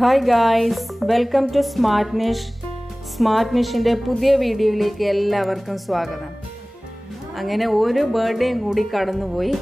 Hi guys welcome to smart Nish smart നിഷിന്റെ പുതിയ വീഡിയോയിലേക്ക് എല്ലാവർക്കും സ്വാഗതം. അങ്ങനെ ഒരു ബർത്ത്ഡേയും കൂടി കടന്നുപോയി.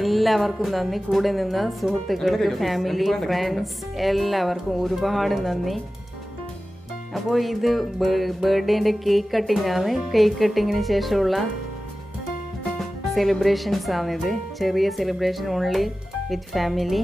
എല്ലാവർക്കും നന്ദി. കൂടെ നിന്ന് സുഹൃത്തുക്കൾക്ക് ഫാമിലി ഫ്രണ്ട്സ് എല്ലാവർക്കും ഒരുപാട് നന്ദി. അപ്പോൾ ഇത് ബർത്ത്ഡേന്റെ കേക്ക് കട്ടിംഗ് ആണ്. കേക്ക് കട്ടിങ്ങിന് ശേഷമുള്ള സെലിബ്രേഷൻസ് ആണിത്. ചെറിയ celebration only with family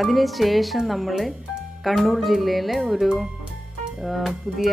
and അതിന് ശേഷം നമ്മൾ കണ്ണൂർ ജില്ലയിലെ ഒരു പുതിയ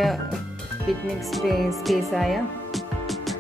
പിക്നിക് സ്പേ സ്പേസായ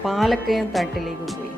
പാലക്കയം തട്ടിലേക്ക് പോയി.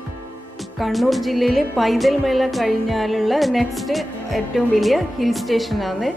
കണ്ണൂർ ജില്ലയിൽ പൈതൽ മേള കഴിഞ്ഞാലുള്ള നെക്സ്റ്റ് ഏറ്റവും വലിയ ഹിൽ സ്റ്റേഷനാണ്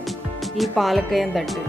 ഈ പാലക്കയം തട്ട്.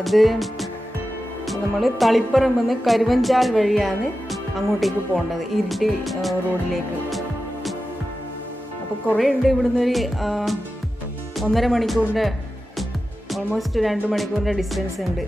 അത് നമ്മൾ തളിപ്പറമ്പ് കരുവഞ്ചാൽ വഴിയാണ് അങ്ങോട്ടേക്ക് പോകേണ്ടത് ഇരിട്ടി റോഡിലേക്ക്. അപ്പോൾ കുറേ ഉണ്ട് ഇവിടുന്ന് ഒരു ഒന്നര മണിക്കൂറിന്റെ ഓൾമോസ്റ്റ് രണ്ട് മണിക്കൂറിന്റെ ഡിസ്റ്റൻസ് ഉണ്ട്.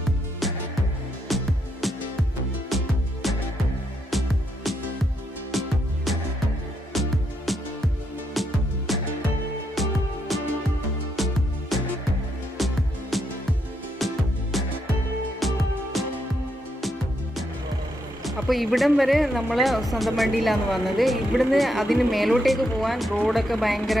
അപ്പോൾ ഇവിടം വരെ നമ്മൾ സ്വന്തം വണ്ടിയിലാണ് വന്നത് ഇവിടുന്ന് അതിന് മേലോട്ടേക്ക് പോകാൻ റോഡൊക്കെ ഭയങ്കര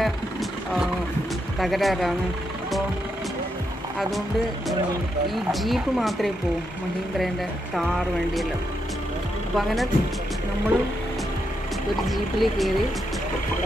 തകരാറാണ്. അപ്പോൾ അതുകൊണ്ട് ഈ ജീപ്പ് മാത്രമേ പോവും മഹീന്ദ്രേന്റെ താർ വണ്ടിയെല്ലാം. അപ്പോൾ അങ്ങനെ നമ്മൾ ഒരു ജീപ്പിൽ കയറി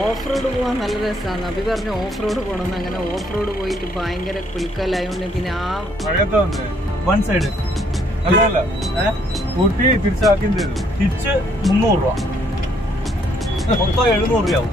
ഓഫ് റോഡ് പോകാൻ നല്ല രസമാണ് അഭി പറഞ്ഞു ഓഫ് റോഡ് പോകണമെന്ന് അങ്ങനെ ഓഫ് റോഡ് പോയിട്ട് ഭയങ്കര കുലുക്കലായതുകൊണ്ട് പിന്നെ ആ വൺ സൈഡ്. അല്ലല്ല തിരിച്ചാക്കി തരും തിരിച്ച് മുന്നൂറ് രൂപ. മൊത്തം എഴുന്നൂറ് രൂപയാവും?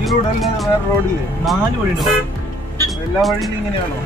ഈ റോഡല്ല വേറെ റോഡില്ലേ നാല് വഴിയുണ്ട് എല്ലാ വഴിയിലും ഇങ്ങനെയാണോ?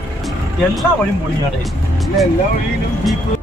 എല്ലാ വഴിയും പൊളിയാടേ ഇല്ല എല്ലാ വഴിയിലും ജീപ്പ്.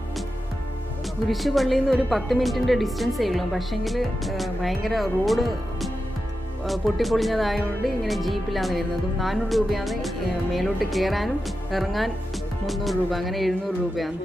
കുരിശുപള്ളിയിൽ നിന്ന് ഒരു പത്ത് മിനിറ്റിന്റെ ഡിസ്റ്റൻസേ ഉള്ളൂ. പക്ഷെങ്കിൽ ഭയങ്കര റോഡ് പൊട്ടിപ്പൊളിഞ്ഞതായതുകൊണ്ട് ഇങ്ങനെ ജീപ്പിലാണ് വരുന്നതും നാനൂറ് രൂപയാണ് മേലോട്ട് കയറാനും ഇറങ്ങാൻ മുന്നൂറ് രൂപ അങ്ങനെ എഴുന്നൂറ് രൂപയാണ്.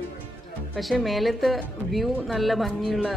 പക്ഷേ മേലത്തെ വ്യൂ നല്ല ഭംഗിയുള്ള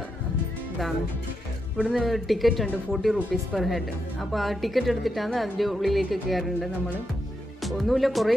ഇതാണ്. ഇവിടുന്ന് ടിക്കറ്റ് ഉണ്ട് ഫോർട്ടി റുപ്പീസ് പെർ ഹെഡ് അപ്പോൾ ആ ടിക്കറ്റ് എടുത്തിട്ടാണ് അതിന്റെ ഉള്ളിലേക്ക് കയറേണ്ടത് നമ്മൾ ഒന്നുമില്ല കുറേ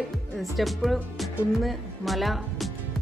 സ്റ്റെപ്പ് കുന്ന് മല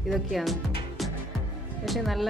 ഇതൊക്കെയാണ്. പക്ഷേ നല്ല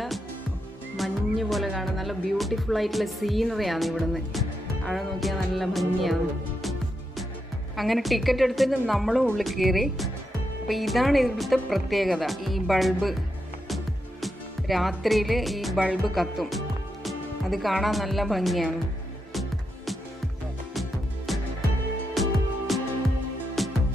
മഞ്ഞ് പോലെ കാണാൻ നല്ല ബ്യൂട്ടിഫുൾ ആയിട്ടുള്ള സീനറിയാണ് ഇവിടുന്ന്. അവിടെ നോക്കിയാൽ നല്ല ഭംഗിയാണ്. അങ്ങനെ ടിക്കറ്റ് എടുത്തിട്ട് നമ്മളും ഉള്ളിൽ കയറി അപ്പോൾ ഇതാണ് ഇവിടുത്തെ പ്രത്യേകത. ഈ ബൾബ് രാത്രിയിൽ ഈ ബൾബ് കത്തും. അത് കാണാൻ നല്ല ഭംഗിയാണ്.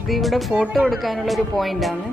ഇത് ഇവിടെ ഫോട്ടോ എടുക്കാനുള്ള ഒരു പോയിന്റാണ്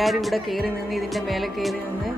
എല്ലാവരും ഇവിടെ കയറി നിന്ന് ഇതിന്റെ മേലെ കയറി നിന്ന്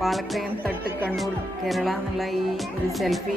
പാലക്കയം തട്ട് കണ്ണൂർ കേരള എന്നുള്ള ഈ ഒരു സെൽഫി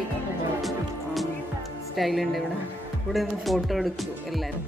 സ്റ്റൈലുണ്ട് ഇവിടെ. ഇവിടെ നിന്ന് ഫോട്ടോ എടുക്കൂ എല്ലാവരും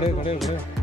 可累可累可累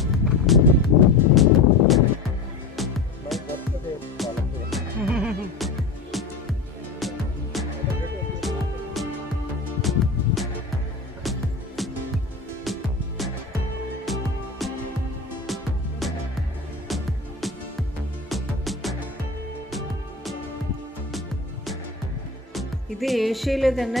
ഇത് ഏഷ്യയിലെ തന്നെ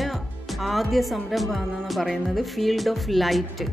ആദ്യ സംരംഭമാണെന്ന് പറയുന്നത്. ഫീൽഡ് ഓഫ് ലൈറ്റ്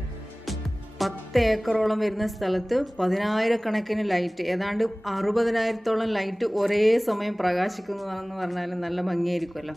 പത്ത് ഏക്കറോളം വരുന്ന സ്ഥലത്ത് പതിനായിരക്കണക്കിന് ലൈറ്റ് ഏതാണ്ട് അറുപതിനായിരത്തോളം ലൈറ്റ് ഒരേ സമയം പ്രകാശിക്കുന്നതാണെന്ന് പറഞ്ഞാൽ നല്ല ഭംഗിയായിരിക്കുമല്ലോ.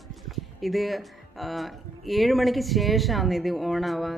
ഇത് ഏഴ് മണിക്ക് ശേഷമാണ് ഇത് ഓണാവുക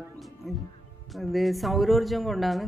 ഇത് സൗരോർജം കൊണ്ടാണ്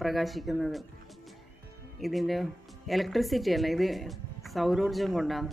പ്രകാശിക്കുന്നത്. ഇതിന്റെ ഇലക്ട്രിസിറ്റി അല്ല ഇത് സൗരോർജം കൊണ്ടാണ്.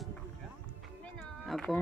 അപ്പോൾ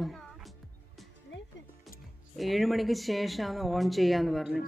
ഏഴ് മണിക്ക് ശേഷമാണ് ഓൺ ചെയ്യാന്ന് പറഞ്ഞു.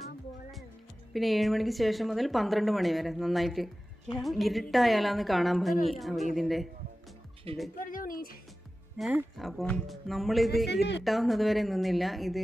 പിന്നെ ഏഴ് മണിക്ക് ശേഷം മുതൽ പന്ത്രണ്ട് മണി വരെ നന്നായിട്ട് ഇരുട്ടായാലാന്ന് കാണാൻ ഭംഗി ഇതിന്റെ ഇത്. അപ്പോൾ നമ്മളിത് ഇരുട്ടാവുന്നത് വരെ നിന്നില്ല. ഇത്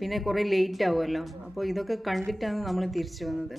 പിന്നെ കുറേ ലേറ്റ് ആവുമല്ലോ അപ്പോൾ ഇതൊക്കെ കണ്ടിട്ടാണ് നമ്മൾ തിരിച്ചു വന്നത്.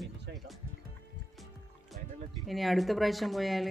ഇനി അടുത്ത പ്രാവശ്യം പോയാൽ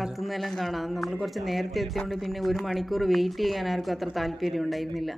കത്തുന്നെല്ലാം കാണാം. നമ്മൾ കുറച്ച് നേരത്തെ എത്തിയോണ്ട് പിന്നെ ഒരു മണിക്കൂർ വെയിറ്റ് ചെയ്യാൻ ആർക്കും അത്ര താല്പര്യം ഉണ്ടായിരുന്നില്ല.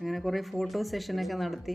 അങ്ങനെ കുറേ ഫോട്ടോ സെഷനൊക്കെ നടത്തി.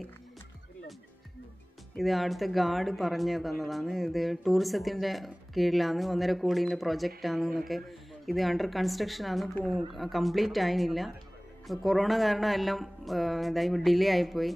ഇത് അടുത്ത ഗാർഡ് പറഞ്ഞു തന്നതാണ്. ഇത് ടൂറിസത്തിന്റെ കീഴിലാണ് ഒന്നര കോടീന്റെ പ്രൊജക്റ്റാണ് എന്നൊക്കെ. ഇത് അണ്ടർ കൺസ്ട്രക്ഷൻ ആണ് കംപ്ലീറ്റ് ആയിരുന്നില്ല കൊറോണ കാരണം എല്ലാം ഇതായി ഡിലേ ആയിപ്പോയി.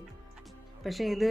പക്ഷേ ഇത്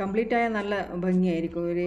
കംപ്ലീറ്റ് ആയാൽ നല്ല ഭംഗിയായിരിക്കും. ഒരു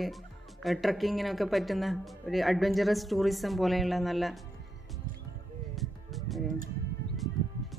ട്രക്കിങ്ങിനൊക്കെ പറ്റുന്ന ഒരു അഡ്വഞ്ചറസ് ടൂറിസം പോലെയുള്ള നല്ല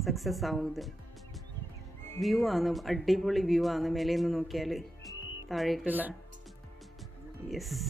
സക്സസ് ആവും ഇത് വ്യൂ ആണ് അടിപൊളി വ്യൂ ആണ്. മേലെ നിന്ന് നോക്കിയാൽ താഴേക്കുള്ള. യെസ്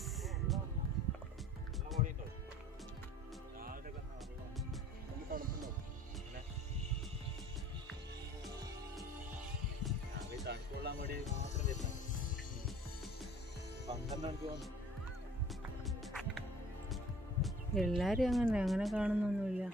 എല്ലാരും അങ്ങനെ അങ്ങനെ കാണുന്നൊന്നുമില്ല.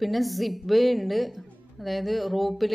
പിന്നെ സിബ് ഉണ്ട്. അതായത് റോപ്പിൽ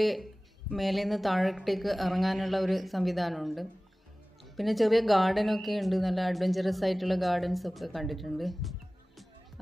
മേലെ നിന്ന് താഴത്തേക്ക് ഇറങ്ങാനുള്ള ഒരു സംവിധാനമുണ്ട്. പിന്നെ ചെറിയ ഗാർഡനൊക്കെ ഉണ്ട്. നല്ല അഡ്വഞ്ചറസ് ആയിട്ടുള്ള ഗാർഡൻസ് ഒക്കെ കണ്ടിട്ടുണ്ട്.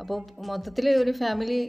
അപ്പോൾ മൊത്തത്തിൽ ഒരു ഫാമിലി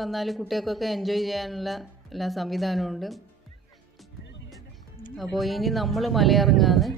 വന്നാൽ കുട്ടികൾക്കൊക്കെ എൻജോയ് ചെയ്യാനുള്ള എല്ലാ സംവിധാനമുണ്ട് അപ്പോൾ ഇനി നമ്മൾ മലയിറങ്ങാന്ന്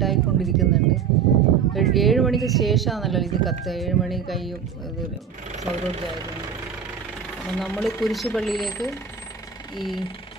ഇരുട്ടായിക്കൊണ്ടിരിക്കുന്നുണ്ട് ഏഴ് മണിക്ക് ശേഷമാണല്ലോ ഇത് കത്ത്. ഏഴ് മണി കഴിയും. ഇത് സൗരോർജമായതുകൊണ്ട് അപ്പം നമ്മൾ കുരിശുപള്ളിയിലേക്ക് ഈ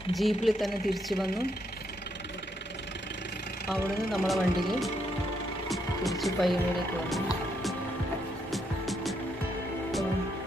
ജീപ്പിൽ തന്നെ തിരിച്ചു വന്നു. അവിടുന്ന് നമ്മളെ വണ്ടിയിൽ തിരിച്ച് പയ്യന്നൂരേക്ക് വന്നു.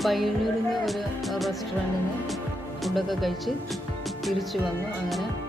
പയ്യന്നൂരിൽ നിന്ന് ഒരു റെസ്റ്റോറന്റിൽ നിന്ന് ഫുഡൊക്കെ കഴിച്ച് തിരിച്ചു വന്നു. അങ്ങനെ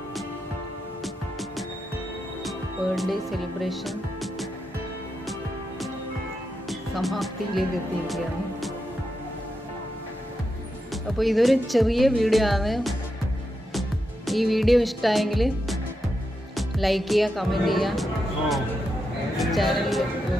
ബർത്ത്ഡേ സെലിബ്രേഷൻ സമാപ്തിയിലേക്ക് എത്തിയിരിക്കുകയാണ് അപ്പോൾ ഇതൊരു ചെറിയ വീഡിയോ ആണ്. ഈ വീഡിയോ ഇഷ്ടമായെങ്കിൽ ലൈക്ക് ചെയ്യുക കമന്റ് ചെയ്യുക. Channel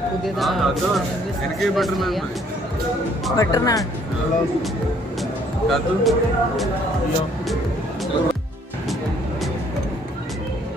for watching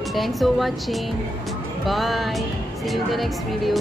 Thanks for watching. Bye. See you in the next video.